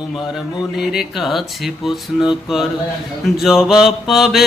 তোমার মনের কাছে প্রশ্ন কর, জবাব পাবে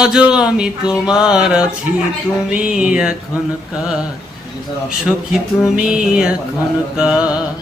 আজও আমি তোমার আছি, তুমি এখন কার? সখী, তুমি এখন কার?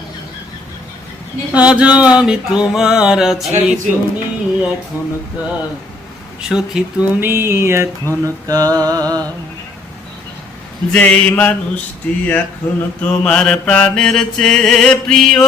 আজও আমি তোমার আছি, তুমি এখন কার? সখী, তুমি এখন কার? যেই মানুষটি এখন তোমার প্রাণের চেয়ে প্রিয়,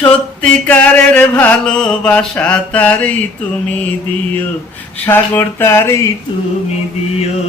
সত্যিকারের ভালোবাসা তারই তুমি দিও, সাগর তারই তুমি দিও।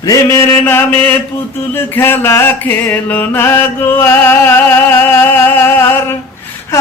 প্রেমের নামে পুতুল খেলা খেলো না গোয়ার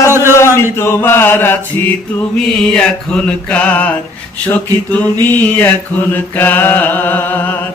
আজও আমি তোমার আছি, তুমি এখন কার? সখী, তুমি এখন কার?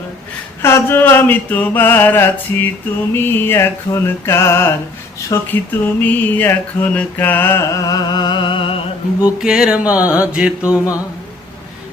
আজও আমি তোমার আছি তুমি এখন কার? সখী তুমি এখন কার? বুকের মাঝে তোমার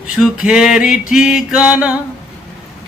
সুখেরই ঠিকানা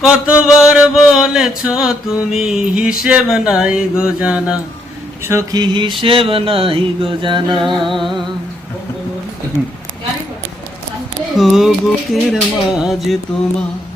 কতবার বলেছ তুমি হিসেব নাই গো জানা সখী হিসেব নাই গো জানা। ও বুকের মাঝে তোমার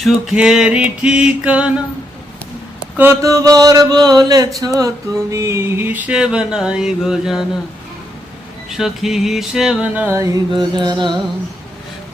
সুখেরই ঠিকানা কতবার বলেছ তুমি হিসেব নাই গো জানা, সখী হিসেব নাই গো জানা।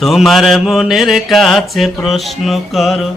তোমার মনের কাছে প্রশ্ন করো,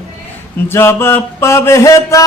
জবাব পাবে তার।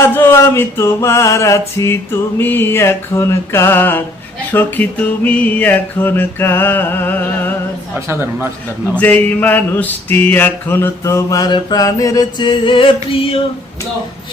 আজও আমি তোমার আছি, তুমি এখন কার? সখী, তুমি এখন কার? অসাধারণ অসাধারণ যেই মানুষটি এখন তোমার প্রাণের চেয়ে প্রিয়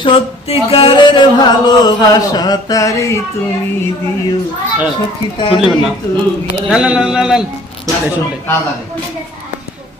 সত্যিকারের ভালোবাসা তারই তুমি দিও সখী তারই তুমি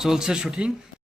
চলছে শুটিং।